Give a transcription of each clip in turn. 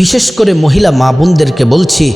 বিশেষ করে মহিলা মা বোনদেরকে বলছি,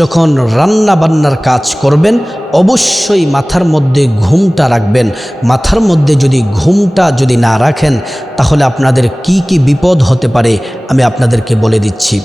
যখন রান্না বান্নার কাজ করবেন, অবশ্যই মাথার মধ্যে ঘুমটা রাখবেন। মাথার মধ্যে যদি ঘুমটা যদি না রাখেন, তাহলে আপনাদের কি কি বিপদ হতে পারে আমি আপনাদেরকে বলে দিচ্ছি।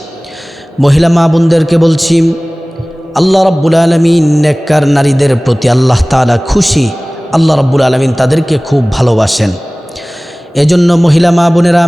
মহিলা মা বোনদেরকে বলছি, আল্লাহ রাব্বুল আলমিন নেককার নারীদের প্রতি আল্লাহ তাআলা খুশি, আল্লাহ রাব্বুল আলমিন তাদেরকে খুব ভালোবাসেন। এজন্য মহিলা মা বোনেরা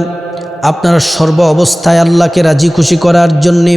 আপনারা সর্ব অবস্থায় আল্লাহকে রাজি খুশি করার জন্যে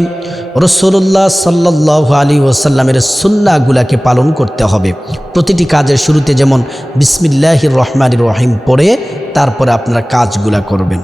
রসুল্লাহ সাল্লাহ আলী ওসাল্লামের সুন্নাগুলাকে পালন করতে হবে। প্রতিটি কাজের শুরুতে যেমন বিসমিল্লাহির রহমান রহিম পড়ে, তারপরে আপনারা কাজগুলা করবেন।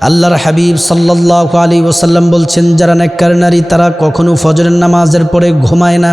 আল্লাহর হাবিব সাল্লাহ আলী ওসাল্লাম বলছেন, যারা নেককার নারী, তারা কখনো ফজরের নামাজের পরে ঘুমায় না।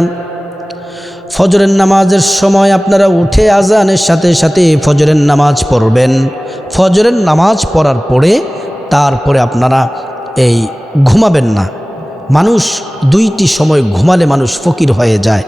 ফজরের নামাজের সময় আপনারা উঠে আজানের সাথে সাথে ফজরের নামাজ পড়বেন। ফজরের নামাজ পড়ার পরে তারপরে আপনারা এই ঘুমাবেন না। মানুষ দুইটি সময় ঘুমালে মানুষ ফকির হয়ে যায়।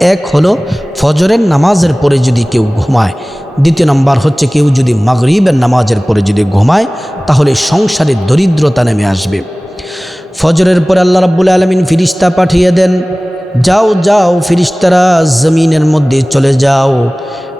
এক হলো ফজরের নামাজের পরে যদি কেউ ঘুমায়। দ্বিতীয় নম্বর হচ্ছে কেউ যদি মাগরিবের নামাজের পরে যদি ঘুমায়, তাহলে সংসারে দরিদ্রতা নেমে আসবে। ফজরের পরে আল্লাহ রাব্বুল আলমিন ফিরিস্তা পাঠিয়ে দেন, যাও যাও ফিরিস্তারা জমিনের মধ্যে চলে যাও।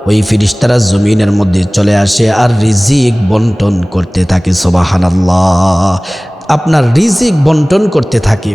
ওই ফিরিস্তারা জমিনের মধ্যে চলে আসে আর রিজিক বন্টন করতে থাকে সোবাহান আল্লাহ আপনার রিজিক বন্টন করতে থাকে।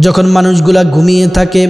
যখন মানুষগুলা ঘুমিয়ে থাকে,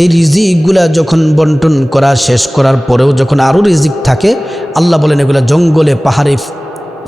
এই রিজিকগুলা যখন বন্টন করা শেষ করার পরেও যখন আরও রিজিক থাকে, আল্লাহ বলেন, এগুলা জঙ্গলে পাহাড়ে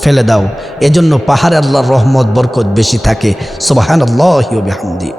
ফেলে দাও। এজন্য পাহাড়ে আল্লাহর রহমত, বরকত বেশি থাকে সোবাহান আল্লাহামদি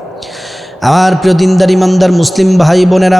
আমার প্রিয় দিনদার, ইমানদার, মুসলিম ভাই বোনেরা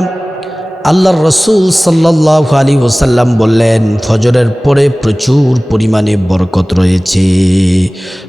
আল্লাহর রসুল সাল্লাহ আলী ওসাল্লাম বললেন, ফজরের পরে প্রচুর পরিমাণে বরকত রয়েছে।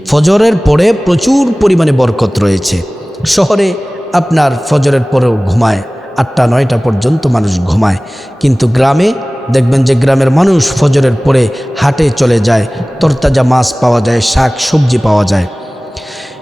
ফজরের পরে প্রচুর পরিমাণে বরকত রয়েছে। শহরে আপনার ফজরের পরেও ঘুমায়, আটটা, নয়টা পর্যন্ত মানুষ ঘুমায়। কিন্তু গ্রামে দেখবেন যে গ্রামের মানুষ ফজরের পরে হাটে চলে যায়, তরতাজা মাছ পাওয়া যায় শাক সবজি পাওয়া যায়।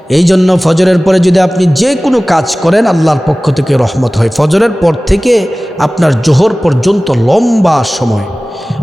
এই জন্য ফজরের পরে যদি আপনি যে কোনো কাজ করেন, আল্লাহর পক্ষ থেকে রহমত হয়। ফজরের পর থেকে আপনার জোহর পর্যন্ত লম্বা সময়।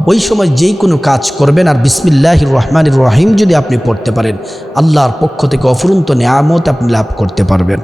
ওই সময় যেই কোনো কাজ করবেন আর বিসমিল্লাহ রহমান রহিম যদি আপনি পড়তে পারেন, আল্লাহর পক্ষ থেকে অফুরন্ত নেয়ামত আপনি লাভ করতে পারবেন।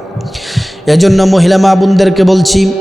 এজন্য মহিলা মা বোনদেরকে বলছি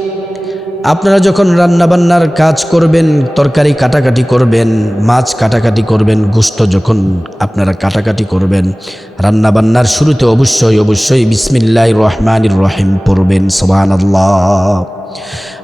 আপনারা যখন রান্নাবান্নার কাজ করবেন, তরকারি কাটাকাটি করবেন, মাছ কাটাকাটি করবেন, গোস্ত যখন আপনারা কাটাকাটি করবেন, রান্নাবান্নার শুরুতে অবশ্যই অবশ্যই বিসমিল্লাহ রহমান রহিম পড়বেন সোবান আল্লাহ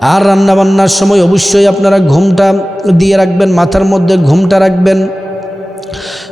আর রান্নাবান্নার সময় অবশ্যই আপনারা ঘুমটা দিয়ে রাখবেন, মাথার মধ্যে ঘুমটা রাখবেন।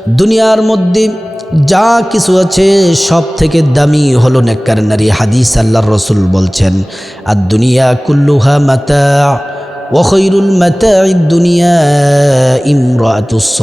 দুনিয়ার মধ্যে যা কিছু আছে সব থেকে দামি হলো নেককার নারী হাদিস আল্লাহর রসুল বলছেন আর দুনিয়া কুল্লুহা মাতা ওখৈরুল মাতা দুনিয়া ইমরাতুস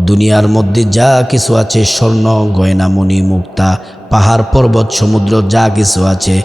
দুনিয়ার মধ্যে যা কিছু আছে স্বর্ণ গয়না মণি মুক্তা পাহাড় পর্বত সমুদ্র যা কিছু আছে,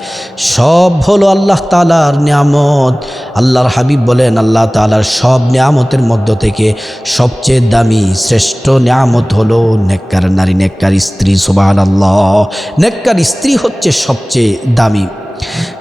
সব হলো আল্লাহ তালার নিয়ামত। আল্লাহর হাবিব বলেন, আল্লাহ তালার সব নিয়ামতের মধ্য থেকে সবচেয়ে দামি, শ্রেষ্ঠ নিয়ামত হলো নেককার নারী, নেককার স্ত্রী সুবাহ আল্লাহ নেককার স্ত্রী হচ্ছে সবচেয়ে দামি।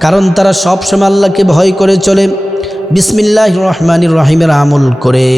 কারণ তারা সবসময় আল্লাহকে ভয় করে চলে। বিসমিল্লাহ রহমানির রহিমের আমল করে।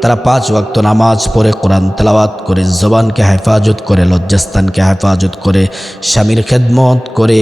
তারা পাঁচ ওয়াক্ত নামাজ পড়ে কোরআন তেলাওয়াত করে, জবানকে হেফাজত করে লজ্জাস্তানকে হেফাজত করে, স্বামীর খেদমত করে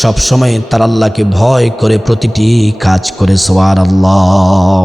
সব সময় তার আল্লাহকে ভয় করে প্রতিটি কাজ করে সোয়ার আল্লাহ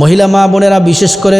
মহিলা মা বোনেরা বিশেষ করে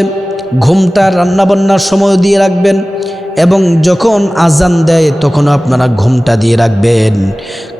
ঘুমটা রান্নাবান্নার সময় দিয়ে রাখবেন। এবং যখন আজান দেয়, তখন আপনারা ঘুমটা দিয়ে রাখবেন।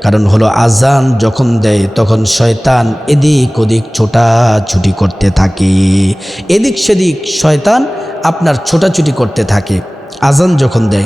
কারণ হলো আজান যখন দেয়, তখন শয়তান এদিক ওদিক ছোটাছুটি করতে থাকে। এদিক সেদিক শয়তান আপনার ছোটাছুটি করতে থাকে। আজান যখন দেয়,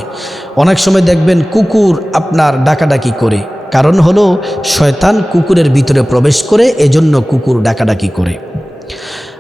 অনেক সময় দেখবেন কুকুর আপনার ডাকাডাকি করে। কারণ হলো শয়তান কুকুরের ভিতরে প্রবেশ করে, এজন্য কুকুর ডাকাডাকি করে।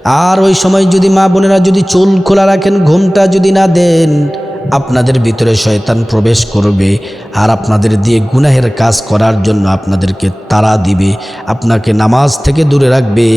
আর ওই সময় যদি মা বোনেরা যদি চুল খোলা রাখেন, ঘুমটা যদি না দেন আপনাদের ভিতরে শয়তান প্রবেশ করবে আর আপনাদের দিয়ে গুনাহের কাজ করার জন্য আপনাদেরকে তাড়া দিবে, আপনাকে নামাজ থেকে দূরে রাখবে,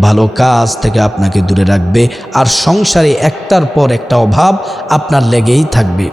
ভালো কাজ থেকে আপনাকে দূরে রাখবে আর সংসারে একটার পর একটা অভাব আপনার লেগেই থাকবে।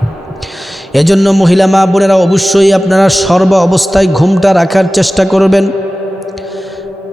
এজন্য মহিলা মা বোনেরা অবশ্যই আপনারা সর্ব অবস্থায় ঘুমটা রাখার চেষ্টা করবেন।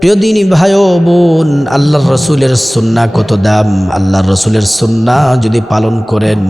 প্রিয় দিনী ভাই বোন, আল্লাহর রসুলের সুন্না কত দাম? আল্লাহর রসুলের সুন্না যদি পালন করেন,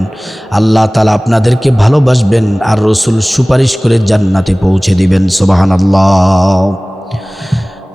আল্লাহ তালা আপনাদেরকে ভালোবাসবেন আর রসুল সুপারিশ করে জান্নাতে পৌঁছে দিবেন সোবাহান আল্লাহ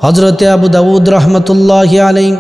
হজরতে আবু দাউদ রহমতুল্লাহ আলাই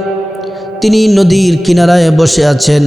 তিনি নদীর কিনারায় বসে আছেন।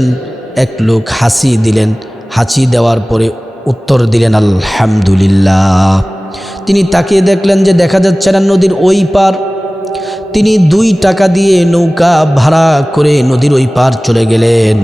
এক লোক হাসি দিলেন। হাসি দেওয়ার পরে উত্তর দিলেন, আলহামদুলিল্লাহ। তিনি তাকিয়ে দেখলেন যে দেখা যাচ্ছে না নদীর ওই পার। তিনি দুই টাকা দিয়ে নৌকা ভাড়া করে নদীর ওই পার চলে গেলেন।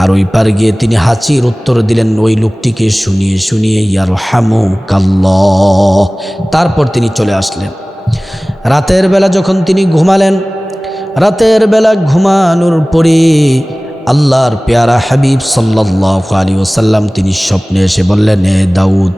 আর ওই পার গিয়ে তিনি হাঁচির উত্তর দিলেন, ওই লোকটিকে শুনিয়ে শুনিয়ে ইয়ার হামু কাল্ল তারপর তিনি চলে আসলেন। রাতের বেলা যখন তিনি ঘুমালেন, রাতের বেলা ঘুমানোর পরে আল্লাহর পেয়ারা হাবিব সাল্লাহ আলী ওসাল্লাম তিনি স্বপ্নে এসে বললেন হে দাউদ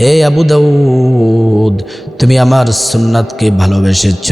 হে আবু দাউদ, তুমি আমার সুন্নাতকে ভালোবেসেছ।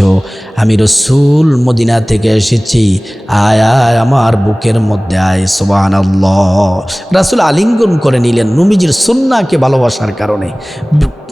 আমি রসুল মদিনা থেকে এসেছি। আয় আয়, আমার বুকের মধ্যে আয় সোবান রাসুল আলিঙ্গন করে নিলেন নবীজির সুন্নাকে ভালোবাসার কারণে।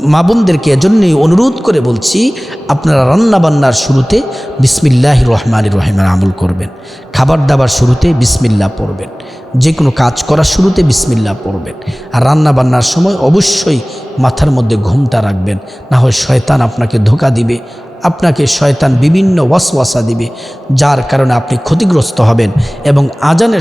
মা বোনদেরকে এজন্যই অনুরোধ করে বলছি, আপনারা রান্না বান্নার শুরুতে বিসমিল্লাহ রহমান রহিমের আমল করবেন। খাবার দাবার শুরুতে বিসমিল্লা পড়বেন। যে কোনো কাজ করার শুরুতে বিসমিল্লা পড়বেন। আর রান্না বান্নার সময় অবশ্যই মাথার মধ্যে ঘুমটা রাখবেন। না হয় শয়তান আপনাকে ধোকা দিবে। আপনাকে শয়তান বিভিন্ন ওয়াসওয়াসা দিবে, যার কারণে আপনি ক্ষতিগ্রস্ত হবেন এবং আজানের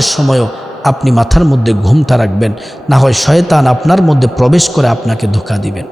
সময়ও আপনি মাথার মধ্যে ঘুমটা রাখবেন। না হয় শয়তান আপনার মধ্যে প্রবেশ করে আপনাকে ধোকা দিবেন।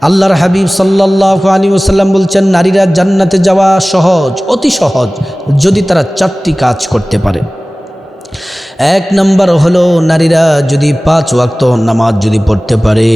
আল্লাহর হাবিব সাল্লাহ আলী ওসাল্লাম বলছেন, নারীরা জান্নাতে যাওয়া সহজ, অতি সহজ যদি তারা চারটি কাজ করতে পারে। এক নম্বর হলো, নারীরা যদি পাঁচ ওয়াক্ত নামাজ যদি পড়তে পারে,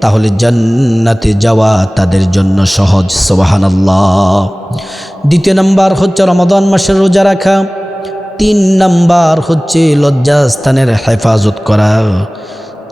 তাহলে জান্নাতে যাওয়া তাদের জন্য সহজ সোবাহান আল্লাহ দ্বিতীয় নম্বর হচ্ছে রমাদান মাসের রোজা রাখা। তিন নাম্বার হচ্ছে, লজ্জাস্থানের হেফাজত করা।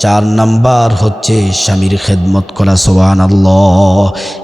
চার নাম্বার হচ্ছে স্বামীর খেদমত করা সোবাহান আল্লাহ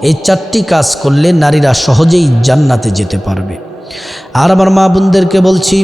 এই চারটি কাজ করলে নারীরা সহজেই জান্নাতে যেতে পারবে। আর আমার মা বোনদেরকে বলছি,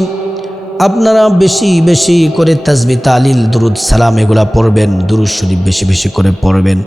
আপনারা বেশি বেশি করে তাজবি, তালিল, দুরুদ, সালাম এগুলা পড়বেন, দুরুদ শরীফ বেশি বেশি করে পড়বেন।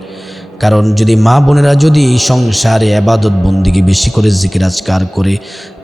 কারণ যদি মা বোনেরা যদি সংসারে আবাদত বন্দিকে বেশি করে জিকিরাজকার করে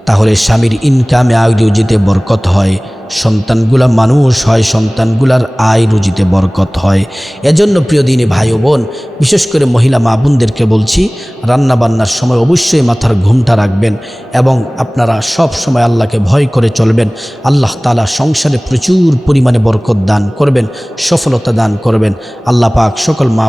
তাহলে স্বামীর ইনকামে আয় রুজিতে বরকত হয়, সন্তানগুলা মানুষ হয়, সন্তানগুলার আয় রুজিতে বরকত হয়। এজন্য প্রিয় দিনে ভাই বোন, বিশেষ করে মহিলা মা বোনদেরকে বলছি রান্না বান্নার সময় অবশ্যই মাথার ঘুমটা রাখবেন এবং আপনারা সব সময় আল্লাহকে ভয় করে চলবেন। আল্লাহ তালা সংসারে প্রচুর পরিমাণে বরকত দান করবেন, সফলতা দান করবেন। আল্লাহ পাক সকল মা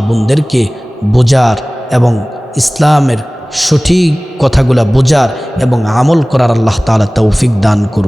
বোনদেরকে বোঝার এবং ইসলামের সঠিক কথাগুলা বোঝার এবং আমল করার আল্লাহ তালা তৌফিক দান করুন।